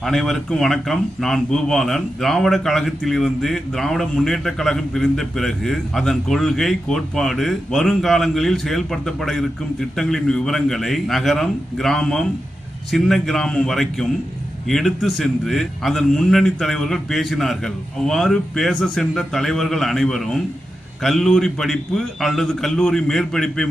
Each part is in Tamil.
அனைவருக்கும் வணக்கம். நான் பூபாலன். திராவிட கழகத்திலிருந்து திராவிட முன்னேற்ற கழகம் பிரிந்த பிறகு அதன் கொள்கை கோட்பாடு வருங்காலங்களில் செயல்படுத்தப்பட இருக்கும் திட்டங்களின் விவரங்களை நகரம் கிராமம் சின்ன கிராமம் வரைக்கும் எடுத்து சென்று அதன் முன்னணி தலைவர்கள் பேசினார்கள். அவ்வாறு பேச சென்ற தலைவர்கள் அனைவரும் கல்லூரி படிப்பு அல்லது கல்லூரி மேற்படிப்பை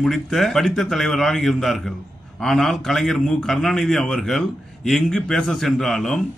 முடித்த படித்த தலைவராக இருந்தார்கள். ஆனால் கலைஞர் மு. கருணாநிதி அவர்கள் எங்கு பேச சென்றாலும்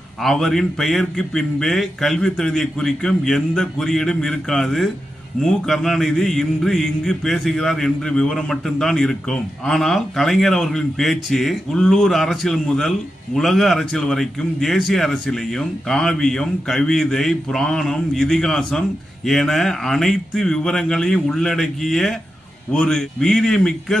அவரின் பெயருக்கு பின்பே கல்வி தகுதியை குறிக்கும் எந்த குறியீடும் இருக்காது. மு. கருணாநிதி இன்று இங்கு பேசுகிறார் என்று விவரம் மட்டும்தான் இருக்கும். ஆனால் கலைஞர் அவர்களின் பேச்சு உள்ளூர் அரசியல் முதல் உலக அரசியல் வரைக்கும் தேசிய அரசியலையும் காவியம் கவிதை புராணம் இதிகாசம் என அனைத்து விவரங்களையும் உள்ளடக்கிய ஒரு வீரியமிக்க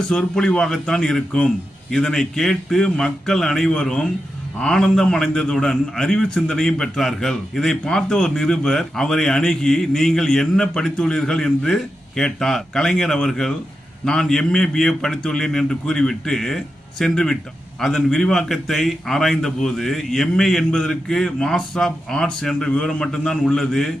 சொற்பொழிவாகத்தான் இருக்கும். இதனை கேட்டு மக்கள் அனைவரும் ஆனந்தம் அடைந்ததுடன் அறிவு சிந்தனையும் பெற்றார்கள். இதை பார்த்த ஒரு நிருபர் அவரை அணுகி நீங்கள் என்ன படித்துள்ளீர்கள்? என்று கேட்டார். கலைஞர் அவர்கள் நான் எம்ஏ பிஏ படித்துள்ளேன் என்று கூறிவிட்டு சென்று விட்டார். அதன் விரிவாக்கத்தை ஆராய்ந்த போது எம்ஏ என்பதற்கு மாஸ்டர் ஆஃப் ஆர்ட்ஸ் என்ற விவரம் மட்டும்தான் உள்ளது.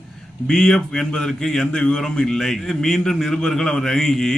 பிஎஃப் என்பதற்கு எந்த விவரமும் இல்லை. மீண்டும் நிருபர்கள் அவர் அணுகி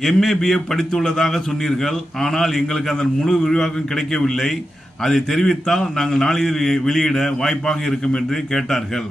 எம்ஏ பிஎஃப் படித்துள்ளதாக சொன்னீர்கள் ஆனால் எங்களுக்கு அதன் முழு விரிவாக்கம் கிடைக்கவில்லை. அதை தெரிவித்தால் நாங்கள் நாளிதழ் வெளியிட வாய்ப்பாக இருக்கும் என்று கேட்டார்கள்.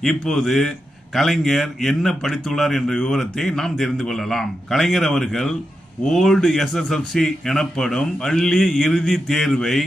இப்போது கலைஞர் என்ன படித்துள்ளார் என்ற விவரத்தை நாம் தெரிந்து கொள்ளலாம். கலைஞர் அவர்கள் ஓல்டு எஸ்எஸ்எல்சி எனப்படும் பள்ளி இறுதி தேர்வை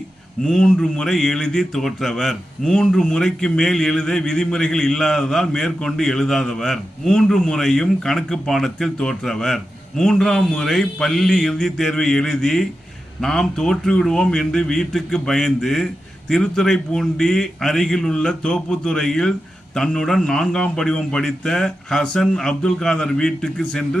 மூன்று முறை எழுதி தோற்றவர். மூன்று முறைக்கு மேல் எழுத விதிமுறைகள் இல்லாததால் மேற்கொண்டு எழுதாதவர். மூன்று முறையும் கணக்கு பாடத்தில் தோற்றவர். மூன்றாம் முறை பள்ளி இறுதித் தேர்வை எழுதி நாம் தோற்றுவிடுவோம் என்று வீட்டுக்கு பயந்து திருத்துறைப்பூண்டி அருகில் உள்ள தோப்புத்துறையில் தன்னுடன் நான்காம் படிவம் படித்த ஹசன் அப்துல் காதர் வீட்டுக்கு சென்று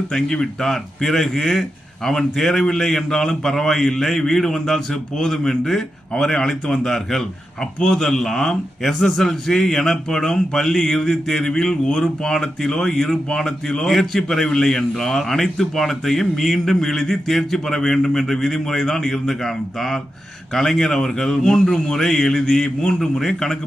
தங்கிவிட்டார். பிறகு அவன் தேரவில்லை என்றாலும் பரவாயில்லை வீடு வந்தால் செ- போதும் என்று அவரை அழைத்து வந்தார்கள். அப்போதெல்லாம் எஸ்எஸ்எல்சி எனப்படும் பள்ளி இறுதித் தேர்வில் ஒரு பாடத்திலோ இரு பாடத்திலோ தேர்ச்சி பெறவில்லை என்றால் அனைத்து பாடத்தையும் மீண்டும் எழுதி தேர்ச்சி பெற வேண்டும் என்ற விதிமுறைதான் இருந்த காரணத்தால் கலைஞர் அவர்கள் மூன்று முறை எழுதி மூன்று முறை கணக்கு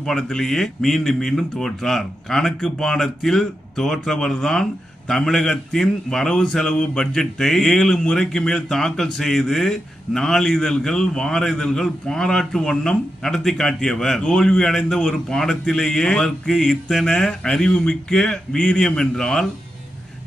பாடத்திலேயே மீண்டும் மீண்டும் தோற்றார் கணக்கு பாடத்தில் தோற்றவர்தான் தமிழகத்தின் வரவு செலவு பட்ஜெட்டை ஏழு முறைக்கு மேல் தாக்கல் செய்து நாளிதழ்கள் வார இதழ்கள் பாராட்டு வண்ணம் நடத்தி காட்டியவர். தோல்வி அடைந்த ஒரு பாடத்திலேயே அவருக்கு இத்தனை அறிவுமிக்க வீரியம் என்றால்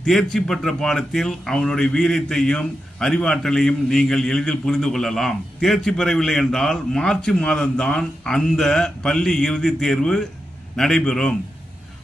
தேர்ச்சி பெற்ற பாடத்தில் அவனுடைய வீரியத்தையும் அறிவாற்றலையும் நீங்கள் எளிதில் புரிந்து கொள்ளலாம். தேர்ச்சி பெறவில்லை என்றால் மார்ச் மாதம்தான் அந்த பள்ளி இறுதித் தேர்வு நடைபெறும்.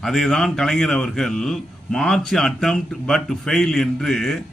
அதைதான் கலைஞர் அவர்கள் மார்ச் அட்டம்ப்ட் பட் ஃபெயில் என்று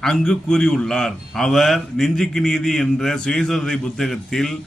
அங்கு கூறியுள்ளார். அவர் நெஞ்சுக்கு நீதி என்ற சுயசரிதை புத்தகத்தில்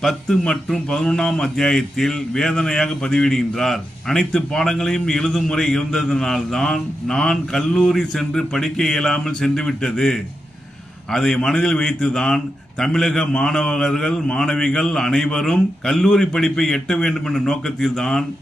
பத்து மற்றும் பதினொன்றாம் அத்தியாயத்தில் வேதனையாக பதிவிடுகின்றார். அனைத்து பாடங்களையும் எழுதும் முறை இருந்ததினால்தான் நான் கல்லூரி சென்று படிக்க இயலாமல் சென்றுவிட்டது. அதை மனதில் வைத்துதான் தமிழக மாணவர்கள் மாணவிகள் அனைவரும் கல்லூரி படிப்பை எட்ட வேண்டும் என்ற நோக்கத்தில்தான்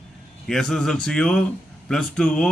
எஸ்எஸ்எல்சியோ ப்ளஸ் டூவோ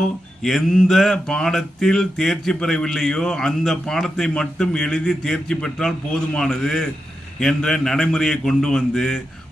எந்த பாடத்தில் தேர்ச்சி பெறவில்லையோ அந்த பாடத்தை மட்டும் எழுதி தேர்ச்சி பெற்றால் போதுமானது என்ற நடைமுறையை கொண்டு வந்து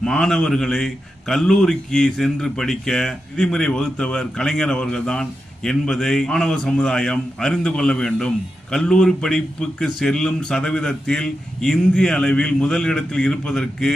மாணவர்களை கல்லூரிக்கு சென்று படிக்க விதிமுறை வகுத்தவர் கலைஞர் அவர்கள்தான் என்பதை மாணவ சமுதாயம் அறிந்து கொள்ள வேண்டும். கல்லூரி படிப்புக்கு செல்லும் சதவீதத்தில் இந்திய அளவில் முதலிடத்தில் இருப்பதற்கு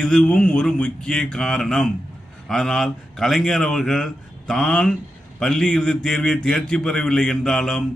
இதுவும் ஒரு முக்கிய காரணம். ஆனால் கலைஞர் அவர்கள் தான் பள்ளி இறுதித் தேர்வை தேர்ச்சி பெறவில்லை என்றாலும்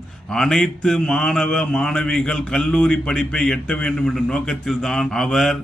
அனைத்து மாணவ மாணவிகள் கல்லூரி படிப்பை எட்ட வேண்டும் என்ற நோக்கத்தில்தான் அவர்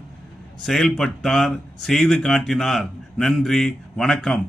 செயல்பட்டார் செய்து காட்டினார். நன்றி வணக்கம்.